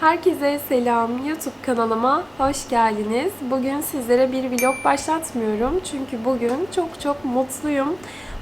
Herkese selam. YouTube kanalıma hoş geldiniz. Bugün sizlere bir vlog başlatmıyorum. Çünkü bugün çok çok mutluyum.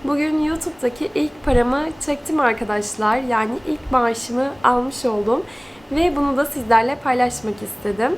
Bugün YouTube'daki ilk paramı çektim arkadaşlar. Yani ilk maaşımı almış oldum. Ve bunu da sizlerle paylaşmak istedim.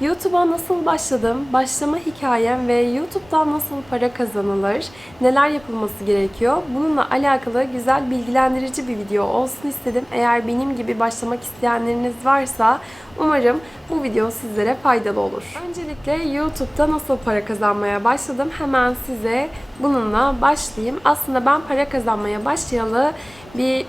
YouTube'a nasıl başladım, başlama hikayem ve YouTube'dan nasıl para kazanılır, neler yapılması gerekiyor bununla alakalı güzel bilgilendirici bir video olsun istedim. Eğer benim gibi başlamak isteyenleriniz varsa umarım bu video sizlere faydalı olur. Öncelikle YouTube'da nasıl para kazanmaya başladım hemen size bununla başlayayım. Aslında ben para kazanmaya başlayalı bir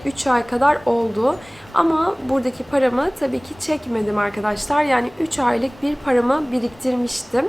3 ay kadar oldu. Ama buradaki paramı tabii ki çekmedim arkadaşlar. Yani 3 aylık bir paramı biriktirmiştim.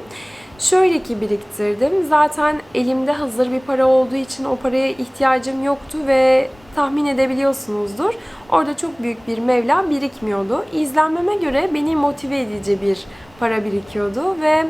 Şöyle ki biriktirdim. Zaten elimde hazır bir para olduğu için o paraya ihtiyacım yoktu ve tahmin edebiliyorsunuzdur. Orada çok büyük bir mevla birikmiyordu. İzlenmeme göre beni motive edici bir para birikiyordu ve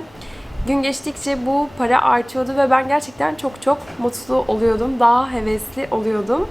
gün geçtikçe bu para artıyordu ve ben gerçekten çok çok mutlu oluyordum. Daha hevesli oluyordum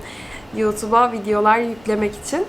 YouTube'a videolar yüklemek için.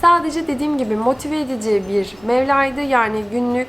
Sadece dediğim gibi motive edici bir mevlaydı. Yani günlük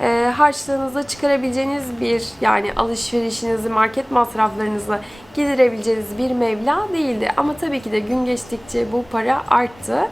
e, harçlığınızı çıkarabileceğiniz bir yani alışverişinizi, market masraflarınızı giderebileceğiniz bir mevla değildi. Ama tabii ki de gün geçtikçe bu para arttı.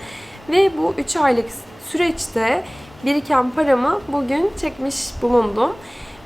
Ve bu 3 aylık süreçte biriken paramı bugün çekmiş bulundum.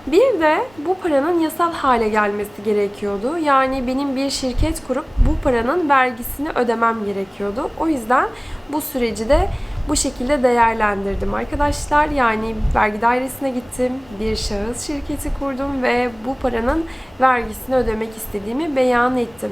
Bir de bu paranın yasal hale gelmesi gerekiyordu. Yani benim bir şirket kurup bu paranın vergisini ödemem gerekiyordu. O yüzden bu süreci de bu şekilde değerlendirdim arkadaşlar. Yani vergi dairesine gittim, bir şahıs şirketi kurdum ve bu paranın vergisini ödemek istediğimi beyan ettim.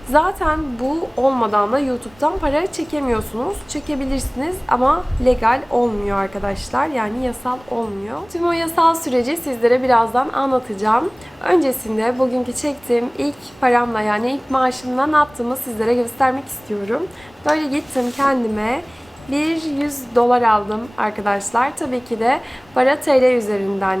Zaten bu olmadan da YouTube'dan para çekemiyorsunuz. Çekebilirsiniz ama legal olmuyor arkadaşlar. Yani yasal olmuyor. Tüm o yasal süreci sizlere birazdan anlatacağım. Öncesinde bugünkü çektiğim ilk paramla yani ilk maaşımla ne yaptığımı sizlere göstermek istiyorum. Böyle gittim kendime bir 100 dolar aldım arkadaşlar. Tabii ki de para TL üzerinden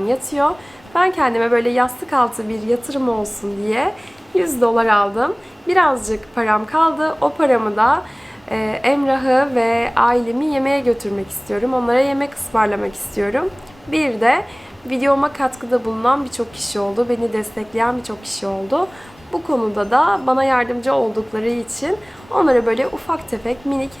yatıyor. Ben kendime böyle yastık altı bir yatırım olsun diye 100 dolar aldım. Birazcık param kaldı. O paramı da e, Emrah'ı ve ailemi yemeğe götürmek istiyorum. Onlara yemek ısmarlamak istiyorum. Bir de videoma katkıda bulunan birçok kişi oldu. Beni destekleyen birçok kişi oldu. Bu konuda da bana yardımcı oldukları için onlara böyle ufak tefek minik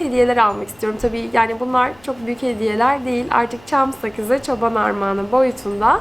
hediyeler almak istiyorum. Tabii yani bunlar çok büyük hediyeler değil. Artık çam sakızı çoban armağanı boyutunda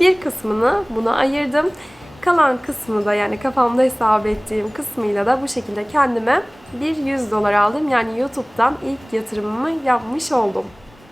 bir kısmını buna ayırdım. Kalan kısmı da yani kafamda hesap ettiğim kısmıyla da bu şekilde kendime bir 100 dolar aldım. Yani YouTube'dan ilk yatırımımı yapmış oldum.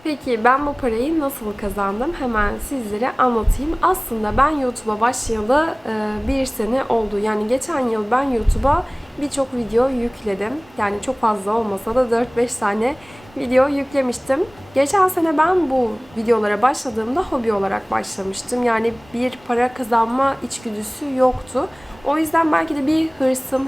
Peki ben bu parayı nasıl kazandım? Hemen sizlere anlatayım. Aslında ben YouTube'a başlayalı e, bir sene oldu. Yani geçen yıl ben YouTube'a birçok video yükledim. Yani çok fazla olmasa da 4-5 tane video yüklemiştim. Geçen sene ben bu videolara başladığımda hobi olarak başlamıştım. Yani bir para kazanma içgüdüsü yoktu. O yüzden belki de bir hırsım,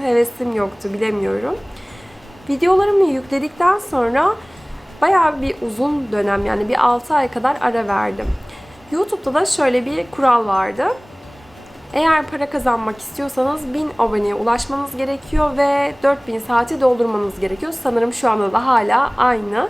hevesim yoktu bilemiyorum. Videolarımı yükledikten sonra bayağı bir uzun dönem yani bir 6 ay kadar ara verdim. YouTube'da da şöyle bir kural vardı. Eğer para kazanmak istiyorsanız 1000 aboneye ulaşmanız gerekiyor ve 4000 saati doldurmanız gerekiyor. Sanırım şu anda da hala aynı.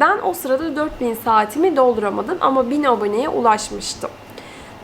Ben o sırada 4000 saatimi dolduramadım ama 1000 aboneye ulaşmıştım.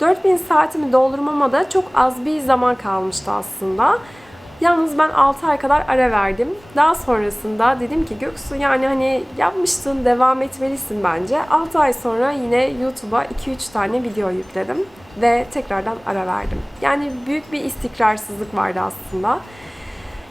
4000 saatimi doldurmama da çok az bir zaman kalmıştı aslında. Yalnız ben 6 ay kadar ara verdim. Daha sonrasında dedim ki Göksu yani hani yapmıştın devam etmelisin bence. 6 ay sonra yine YouTube'a 2-3 tane video yükledim ve tekrardan ara verdim. Yani büyük bir istikrarsızlık vardı aslında.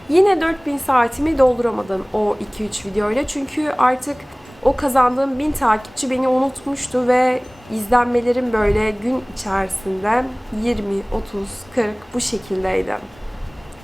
Yine 4000 saatimi dolduramadım o 2-3 videoyla. Çünkü artık o kazandığım 1000 takipçi beni unutmuştu ve izlenmelerim böyle gün içerisinde 20, 30, 40 bu şekildeydi.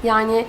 Yani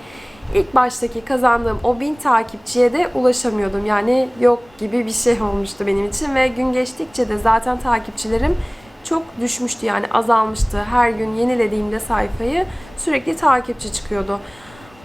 ilk baştaki kazandığım o 1000 takipçiye de ulaşamıyordum. Yani yok gibi bir şey olmuştu benim için ve gün geçtikçe de zaten takipçilerim çok düşmüştü yani azalmıştı. Her gün yenilediğimde sayfayı sürekli takipçi çıkıyordu.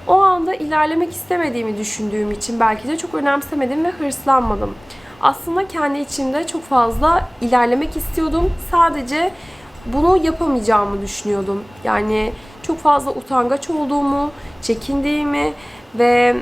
O anda ilerlemek istemediğimi düşündüğüm için belki de çok önemsemedim ve hırslanmadım. Aslında kendi içimde çok fazla ilerlemek istiyordum. Sadece bunu yapamayacağımı düşünüyordum. Yani çok fazla utangaç olduğumu, çekindiğimi ve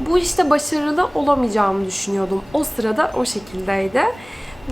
bu işte başarılı olamayacağımı düşünüyordum. O sırada o şekildeydi.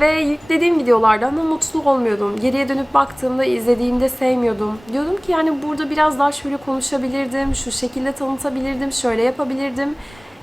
Ve yüklediğim videolardan da mutlu olmuyordum. Geriye dönüp baktığımda, izlediğimde sevmiyordum. Diyordum ki yani burada biraz daha şöyle konuşabilirdim, şu şekilde tanıtabilirdim, şöyle yapabilirdim.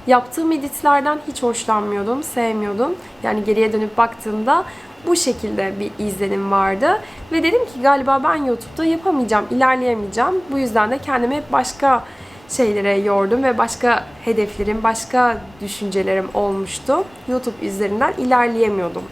Yaptığım editlerden hiç hoşlanmıyordum, sevmiyordum. Yani geriye dönüp baktığımda bu şekilde bir izlenim vardı. Ve dedim ki galiba ben YouTube'da yapamayacağım, ilerleyemeyeceğim. Bu yüzden de kendimi hep başka şeylere yordum ve başka hedeflerim, başka düşüncelerim olmuştu. YouTube üzerinden ilerleyemiyordum.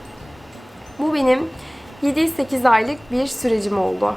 Bu benim 7-8 aylık bir sürecim oldu.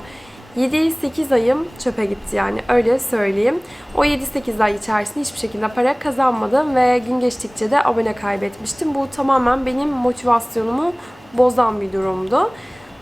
7-8 ayım çöpe gitti yani öyle söyleyeyim. O 7-8 ay içerisinde hiçbir şekilde para kazanmadım ve gün geçtikçe de abone kaybetmiştim. Bu tamamen benim motivasyonumu bozan bir durumdu.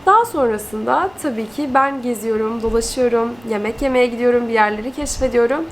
Daha sonrasında tabii ki ben geziyorum, dolaşıyorum, yemek yemeye gidiyorum, bir yerleri keşfediyorum.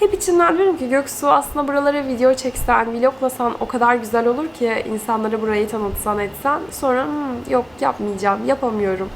Hep içimden diyorum ki Göksu aslında buralara video çeksen, vloglasan o kadar güzel olur ki insanlara burayı tanıtsan etsen. Sonra "Hmm, yok yapmayacağım, yapamıyorum.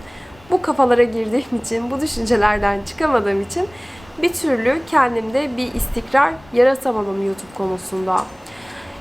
Bu kafalara girdiğim için, bu düşüncelerden çıkamadığım için bir türlü kendimde bir istikrar yaratamadım YouTube konusunda.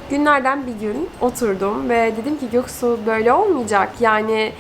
Günlerden bir gün oturdum ve dedim ki Göksu böyle olmayacak. Yani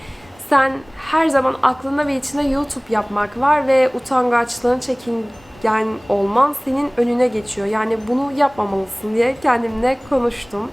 sen her zaman aklında ve içinde YouTube yapmak var ve utangaçlığın çekingen olman senin önüne geçiyor. Yani bunu yapmamalısın diye kendimle konuştum.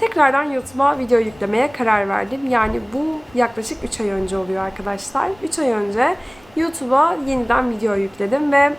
Tekrardan YouTube'a video yüklemeye karar verdim. Yani bu yaklaşık 3 ay önce oluyor arkadaşlar. 3 ay önce YouTube'a yeniden video yükledim ve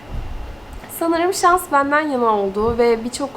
sanırım şans benden yana oldu ve birçok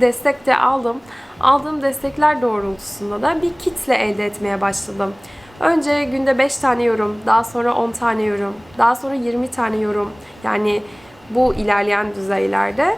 destek de aldım. Aldığım destekler doğrultusunda da bir kitle elde etmeye başladım. Önce günde 5 tane yorum, daha sonra 10 tane yorum, daha sonra 20 tane yorum. Yani bu ilerleyen düzeylerde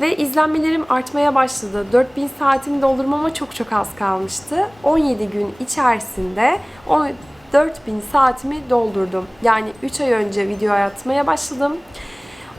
ve izlenmelerim artmaya başladı. 4000 saatimi doldurmama çok çok az kalmıştı. 17 gün içerisinde o 4000 saatimi doldurdum. Yani 3 ay önce video atmaya başladım.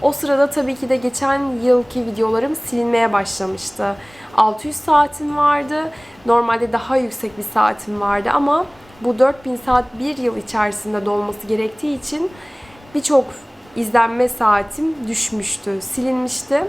O sırada tabii ki de geçen yılki videolarım silinmeye başlamıştı. 600 saatim vardı. Normalde daha yüksek bir saatim vardı ama bu 4000 saat bir yıl içerisinde dolması gerektiği için birçok izlenme saatim düşmüştü, silinmişti.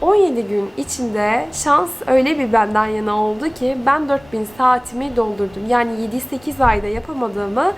17 gün içinde şans öyle bir benden yana oldu ki ben 4000 saatimi doldurdum. Yani 7-8 ayda yapamadığımı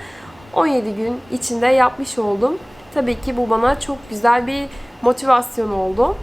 17 gün içinde yapmış oldum. Tabii ki bu bana çok güzel bir motivasyon oldu.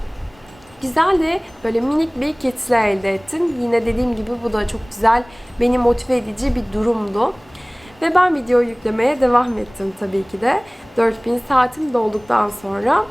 Güzel de böyle minik bir kitle elde ettim. Yine dediğim gibi bu da çok güzel, beni motive edici bir durumdu. Ve ben video yüklemeye devam ettim tabii ki de. 4000 saatim dolduktan sonra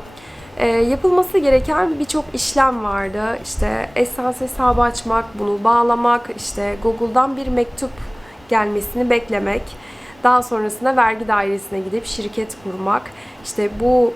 e, yapılması gereken birçok işlem vardı. İşte esans hesabı açmak, bunu bağlamak, işte Google'dan bir mektup gelmesini beklemek. Daha sonrasında vergi dairesine gidip şirket kurmak. İşte bu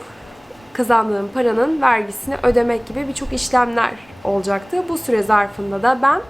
kazandığım paranın vergisini ödemek gibi birçok işlemler olacaktı. Bu süre zarfında da ben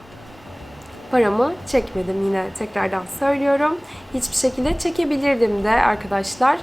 paramı çekmedim yine tekrardan söylüyorum. Hiçbir şekilde çekebilirdim de arkadaşlar.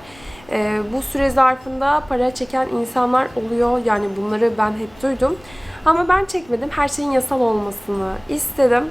Ee, bu süre zarfında para çeken insanlar oluyor. Yani bunları ben hep duydum. Ama ben çekmedim. Her şeyin yasal olmasını istedim.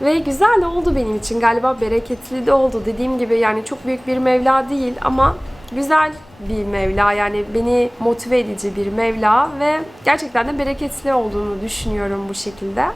Ve güzel oldu benim için. Galiba bereketli de oldu. Dediğim gibi yani çok büyük bir Mevla değil ama güzel bir Mevla. Yani beni motive edici bir Mevla ve gerçekten de bereketli olduğunu düşünüyorum bu şekilde.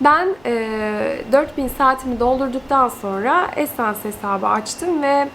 Ben e, 4000 saatimi doldurduktan sonra Essence hesabı açtım ve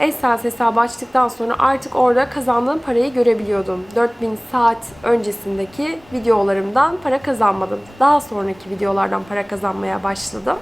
Essence hesabı açtıktan sonra artık orada kazandığım parayı görebiliyordum. 4000 saat öncesindeki videolarımdan para kazanmadım. Daha sonraki videolardan para kazanmaya başladım.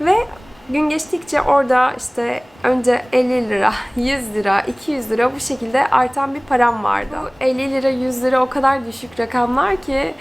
Ve gün geçtikçe orada işte önce 50 lira, 100 lira, 200 lira bu şekilde artan bir param vardı. Bu 50 lira, 100 lira o kadar düşük rakamlar ki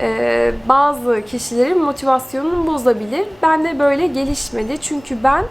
e, bazı kişilerin motivasyonunu bozabilir. Ben de böyle gelişmedi. Çünkü ben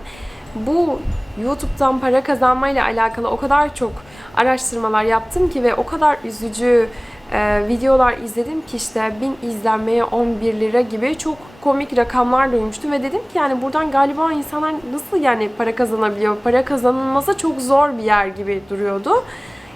bu YouTube'dan para kazanmayla alakalı o kadar çok araştırmalar yaptım ki ve o kadar üzücü e, videolar izledim ki işte 1000 izlenmeye 11 lira gibi çok komik rakamlar duymuştum ve dedim ki yani buradan galiba insanlar nasıl yani para kazanabiliyor? Para kazanılması çok zor bir yer gibi duruyordu.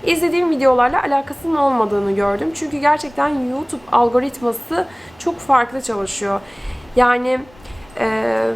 İzlediğim videolarla alakasının olmadığını gördüm. Çünkü gerçekten YouTube algoritması çok farklı çalışıyor. Yani e,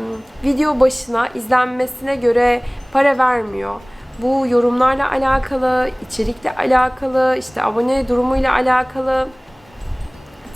video başına izlenmesine göre para vermiyor. Bu yorumlarla alakalı, içerikle alakalı, işte abone durumuyla alakalı.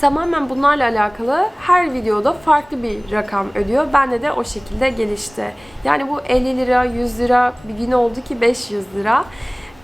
Tamamen bunlarla alakalı her videoda farklı bir rakam ödüyor. Bende de o şekilde gelişti. Yani bu 50 lira, 100 lira bir gün oldu ki 500 lira.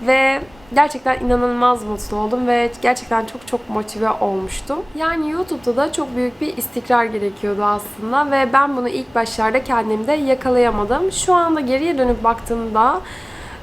Ve gerçekten inanılmaz mutlu oldum ve gerçekten çok çok motive olmuştum. Yani YouTube'da da çok büyük bir istikrar gerekiyordu aslında ve ben bunu ilk başlarda kendimde yakalayamadım. Şu anda geriye dönüp baktığımda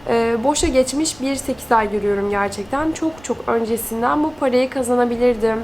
e, boşa geçmiş bir 8 ay görüyorum gerçekten. Çok çok öncesinden bu parayı kazanabilirdim.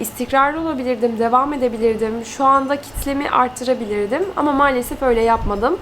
İstikrarlı olabilirdim, devam edebilirdim. Şu anda kitlemi arttırabilirdim ama maalesef öyle yapmadım.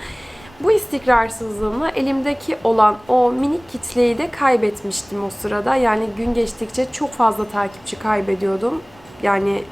Bu istikrarsızlığımla elimdeki olan o minik kitleyi de kaybetmiştim o sırada. Yani gün geçtikçe çok fazla takipçi kaybediyordum. Yani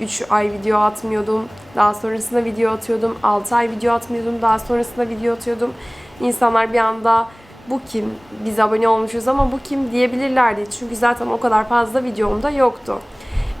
3 ay video atmıyordum. Daha sonrasında video atıyordum. 6 ay video atmıyordum. Daha sonrasında video atıyordum. İnsanlar bir anda bu kim? Biz abone olmuşuz ama bu kim diyebilirlerdi. Çünkü zaten o kadar fazla videom da yoktu.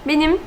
Benim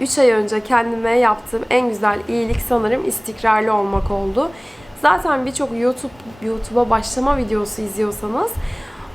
3 ay önce kendime yaptığım en güzel iyilik sanırım istikrarlı olmak oldu. Zaten birçok YouTube YouTube'a başlama videosu izliyorsanız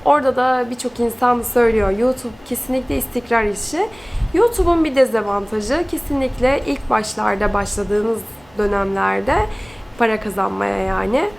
orada da birçok insan söylüyor. YouTube kesinlikle istikrar işi. YouTube'un bir dezavantajı kesinlikle ilk başlarda başladığınız dönemlerde para kazanmaya yani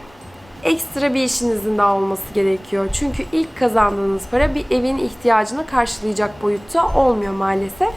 ekstra bir işinizin daha olması gerekiyor. Çünkü ilk kazandığınız para bir evin ihtiyacını karşılayacak boyutta olmuyor maalesef.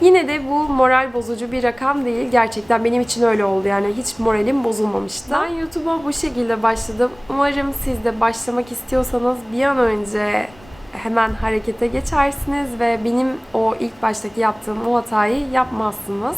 Yine de bu moral bozucu bir rakam değil. Gerçekten benim için öyle oldu. Yani hiç moralim bozulmamıştı. Ben YouTube'a bu şekilde başladım. Umarım siz de başlamak istiyorsanız bir an önce hemen harekete geçersiniz ve benim o ilk baştaki yaptığım o hatayı yapmazsınız.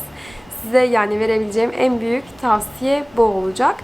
Size yani verebileceğim en büyük tavsiye bu olacak.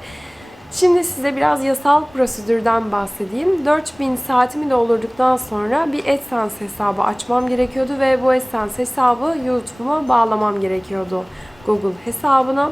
Şimdi size biraz yasal prosedürden bahsedeyim. 4000 saatimi doldurduktan sonra bir AdSense hesabı açmam gerekiyordu ve bu AdSense hesabı YouTube'uma bağlamam gerekiyordu Google hesabına.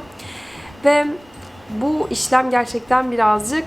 Ve bu işlem gerçekten birazcık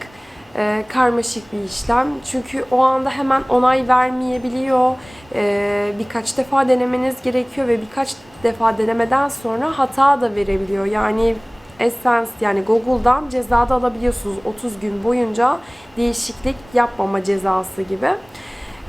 e, karmaşık bir işlem. Çünkü o anda hemen onay vermeyebiliyor. E, birkaç defa denemeniz gerekiyor ve birkaç defa denemeden sonra hata da verebiliyor. Yani Essence yani Google'dan ceza da alabiliyorsunuz 30 gün boyunca değişiklik yapmama cezası gibi.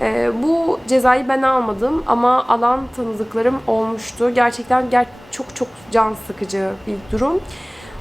Ee, bu cezayı ben almadım ama alan tanıdıklarım olmuştu. Gerçekten ger çok çok can sıkıcı bir durum.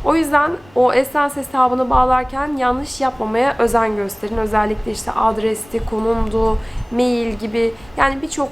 O yüzden o Essence hesabını bağlarken yanlış yapmamaya özen gösterin. Özellikle işte adresti, konumdu, mail gibi yani birçok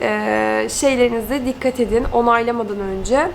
e, şeylerinize dikkat edin onaylamadan önce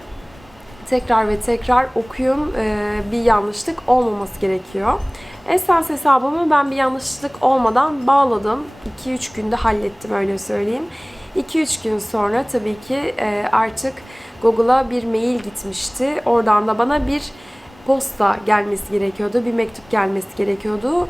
tekrar ve tekrar okuyun. Ee, bir yanlışlık olmaması gerekiyor. Essence hesabımı ben bir yanlışlık olmadan bağladım. 2-3 günde hallettim öyle söyleyeyim. 2-3 gün sonra tabii ki e, artık Google'a bir mail gitmişti. Oradan da bana bir posta gelmesi gerekiyordu, bir mektup gelmesi gerekiyordu.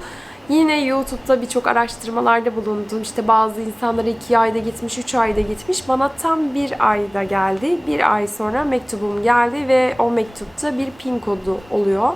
Yine YouTube'da birçok araştırmalarda bulundum. İşte bazı insanlar iki ayda gitmiş, üç ayda gitmiş. Bana tam bir ayda geldi. Bir ay sonra mektubum geldi ve o mektupta bir pin kodu oluyor.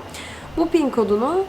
Bu pin kodunu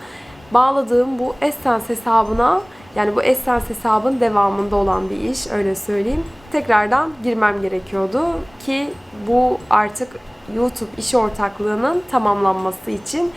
bağladığım bu Essence hesabına yani bu Essence hesabın devamında olan bir iş öyle söyleyeyim. Tekrardan girmem gerekiyordu ki bu artık YouTube iş ortaklığının tamamlanması için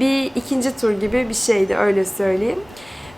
bir ikinci tur gibi bir şeydi öyle söyleyeyim.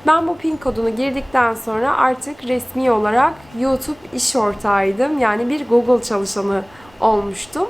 Ben bu pin kodunu girdikten sonra artık resmi olarak YouTube iş ortağıydım. Yani bir Google çalışanı olmuştum.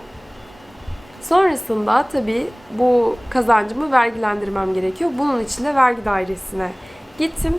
Sonrasında tabii bu kazancımı vergilendirmem gerekiyor. Bunun için de vergi dairesine gittim.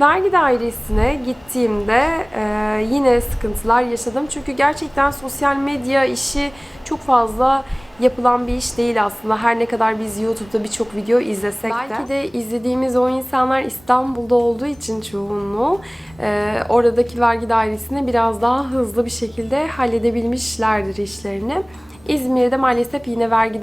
Vergi dairesine gittiğimde e, yine sıkıntılar yaşadım. Çünkü gerçekten sosyal medya işi çok fazla yapılan bir iş değil aslında. Her ne kadar biz YouTube'da birçok video izlesek de. Belki de izlediğimiz o insanlar İstanbul'da olduğu için çoğunluğu e, oradaki vergi dairesini biraz daha hızlı bir şekilde halledebilmişlerdir işlerini. İzmir'de maalesef yine vergi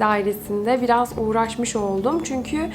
dairesinde biraz uğraşmış oldum. Çünkü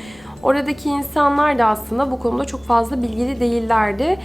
oradaki insanlar da aslında bu konuda çok fazla bilgili değillerdi.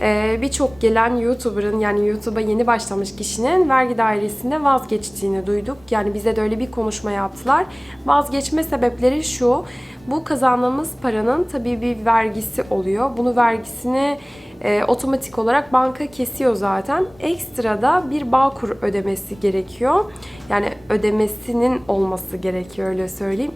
Ee, Birçok gelen YouTuber'ın yani YouTube'a yeni başlamış kişinin vergi dairesinde vazgeçtiğini duyduk. Yani bize de öyle bir konuşma yaptılar. Vazgeçme sebepleri şu. Bu kazandığımız paranın tabii bir vergisi oluyor. Bunu vergisini e, otomatik olarak banka kesiyor zaten. Ekstra da bir Bağkur ödemesi gerekiyor. Yani ödemesinin olması gerekiyor öyle söyleyeyim.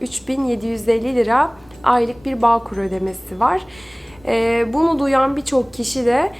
3750 lira aylık bir Bağkur ödemesi var. E, bunu duyan birçok kişi de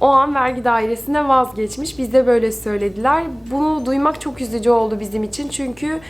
o an vergi dairesine vazgeçmiş. Bize böyle söylediler. Bunu duymak çok üzücü oldu bizim için. Çünkü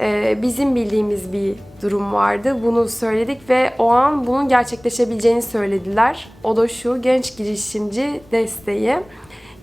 e, bizim bildiğimiz bir durum vardı. Bunu söyledik ve o an bunun gerçekleşebileceğini söylediler. O da şu genç girişimci desteği.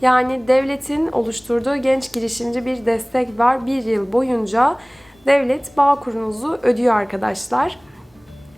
Yani devletin oluşturduğu genç girişimci bir destek var. Bir yıl boyunca devlet bağ kurunuzu ödüyor arkadaşlar.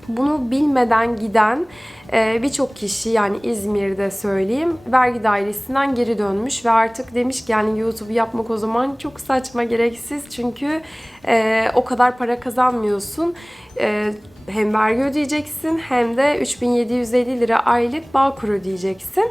Bunu bilmeden giden e, birçok kişi yani İzmir'de söyleyeyim vergi dairesinden geri dönmüş ve artık demiş ki yani YouTube yapmak o zaman çok saçma gereksiz çünkü e, o kadar para kazanmıyorsun. E, hem vergi ödeyeceksin hem de 3750 lira aylık Bağkur ödeyeceksin.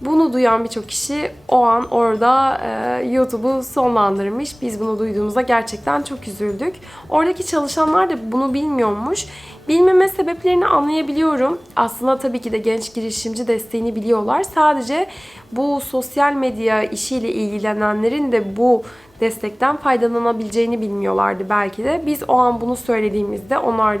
Bunu duyan birçok kişi o an orada e, YouTube'u sonlandırmış. Biz bunu duyduğumuzda gerçekten çok üzüldük. Oradaki çalışanlar da bunu bilmiyormuş. Bilmeme sebeplerini anlayabiliyorum. Aslında tabii ki de genç girişimci desteğini biliyorlar. Sadece bu sosyal medya işiyle ilgilenenlerin de bu destekten faydalanabileceğini bilmiyorlardı belki de. Biz o an bunu söylediğimizde onlar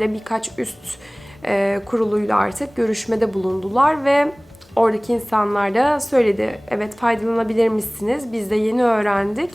da birkaç üst e, kuruluyla artık görüşmede bulundular ve oradaki insanlar da söyledi. Evet faydalanabilir misiniz? Biz de yeni öğrendik.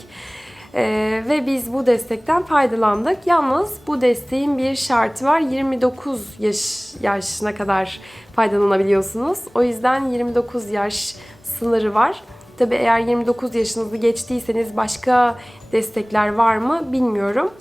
Ee, ve biz bu destekten faydalandık. Yalnız bu desteğin bir şartı var. 29 yaş yaşına kadar faydalanabiliyorsunuz. O yüzden 29 yaş sınırı var. Tabi eğer 29 yaşınızı geçtiyseniz başka destekler var mı bilmiyorum.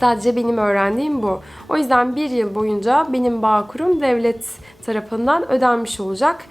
Sadece benim öğrendiğim bu. O yüzden bir yıl boyunca benim Bağkur'um devlet tarafından ödenmiş olacak.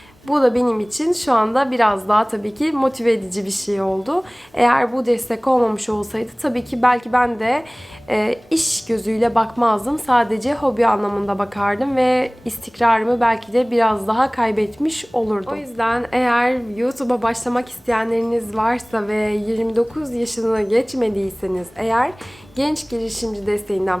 Bu da benim için şu anda biraz daha tabii ki motive edici bir şey oldu. Eğer bu destek olmamış olsaydı tabii ki belki ben de e, iş gözüyle bakmazdım. Sadece hobi anlamında bakardım ve istikrarımı belki de biraz daha kaybetmiş olurdum. O yüzden eğer YouTube'a başlamak isteyenleriniz varsa ve 29 yaşını geçmediyseniz eğer genç girişimci desteğinden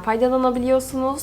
faydalanabiliyorsunuz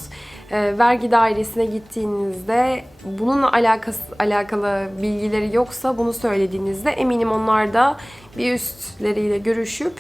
e, vergi dairesine gittiğinizde bununla alakası alakalı bilgileri yoksa bunu söylediğinizde eminim onlar da bir üstleriyle görüşüp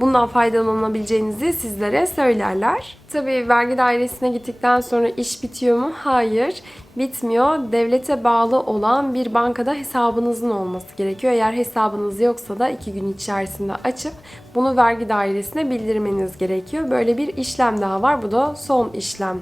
bundan faydalanabileceğinizi sizlere söylerler. Tabii vergi dairesine gittikten sonra iş bitiyor mu? Hayır, bitmiyor. Devlete bağlı olan bir bankada hesabınızın olması gerekiyor. Eğer hesabınız yoksa da iki gün içerisinde açıp bunu vergi dairesine bildirmeniz gerekiyor. Böyle bir işlem daha var. Bu da son işlem.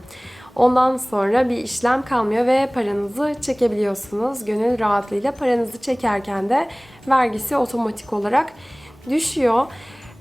Ondan sonra bir işlem kalmıyor ve paranızı çekebiliyorsunuz. Gönül rahatlığıyla paranızı çekerken de vergisi otomatik olarak düşüyor.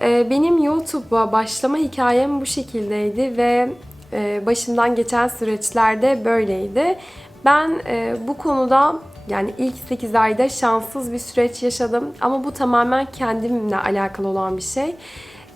Ee, benim YouTube'a başlama hikayem bu şekildeydi ve e, başımdan geçen süreçlerde böyleydi. Ben e, bu konuda yani ilk 8 ayda şanssız bir süreç yaşadım ama bu tamamen kendimle alakalı olan bir şey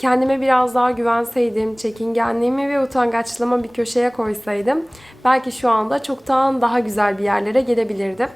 kendime biraz daha güvenseydim, çekingenliğimi ve utangaçlığımı bir köşeye koysaydım belki şu anda çoktan daha güzel bir yerlere gelebilirdim.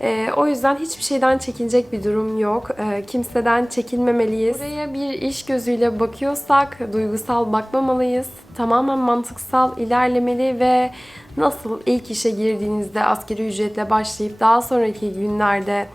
E, o yüzden hiçbir şeyden çekinecek bir durum yok. E, kimseden çekinmemeliyiz. Buraya bir iş gözüyle bakıyorsak duygusal bakmamalıyız. Tamamen mantıksal ilerlemeli ve nasıl ilk işe girdiğinizde askeri ücretle başlayıp daha sonraki günlerde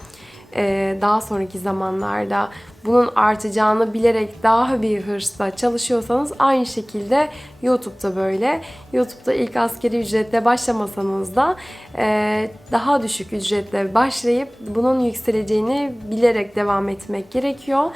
e, daha sonraki zamanlarda bunun artacağını bilerek daha bir hırsla çalışıyorsanız aynı şekilde YouTube'da böyle. YouTube'da ilk askeri ücretle başlamasanız da e, daha düşük ücretle başlayıp bunun yükseleceğini bilerek devam etmek gerekiyor.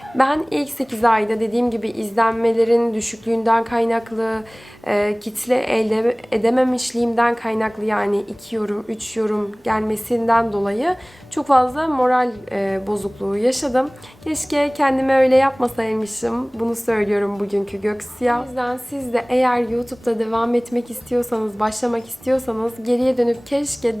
Ben ilk 8 ayda dediğim gibi izlenmelerin düşüklüğünden kaynaklı, e, kitle elde edememişliğimden kaynaklı yani 2 yorum, 3 yorum gelmesinden dolayı çok fazla moral e, bozukluğu yaşadım. Keşke kendime öyle yapmasaymışım. Bunu söylüyorum bugünkü Göksiyah. O yüzden siz de eğer YouTube'da devam etmek istiyorsanız, başlamak istiyorsanız geriye dönüp keşke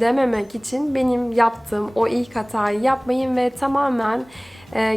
dememek için benim yaptığım o ilk hatayı yapmayın ve tamamen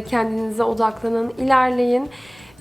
kendinize odaklanın, ilerleyin.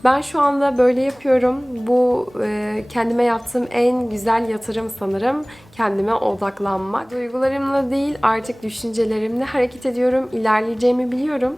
Ben şu anda böyle yapıyorum. Bu e, kendime yaptığım en güzel yatırım sanırım. Kendime odaklanmak. Duygularımla değil artık düşüncelerimle hareket ediyorum. İlerleyeceğimi biliyorum.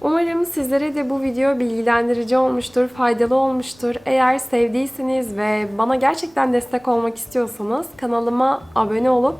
Umarım sizlere de bu video bilgilendirici olmuştur, faydalı olmuştur. Eğer sevdiyseniz ve bana gerçekten destek olmak istiyorsanız kanalıma abone olup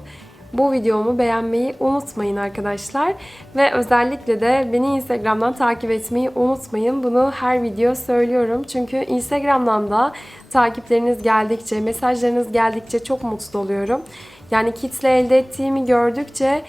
bu videomu beğenmeyi unutmayın arkadaşlar. Ve özellikle de beni Instagram'dan takip etmeyi unutmayın. Bunu her video söylüyorum. Çünkü Instagram'dan da takipleriniz geldikçe, mesajlarınız geldikçe çok mutlu oluyorum. Yani kitle elde ettiğimi gördükçe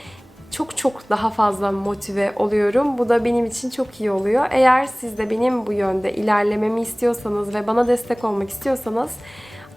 çok çok daha fazla motive oluyorum. Bu da benim için çok iyi oluyor. Eğer siz de benim bu yönde ilerlememi istiyorsanız ve bana destek olmak istiyorsanız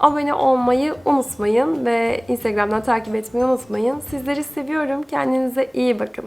abone olmayı unutmayın ve Instagram'dan takip etmeyi unutmayın. Sizleri seviyorum. Kendinize iyi bakın.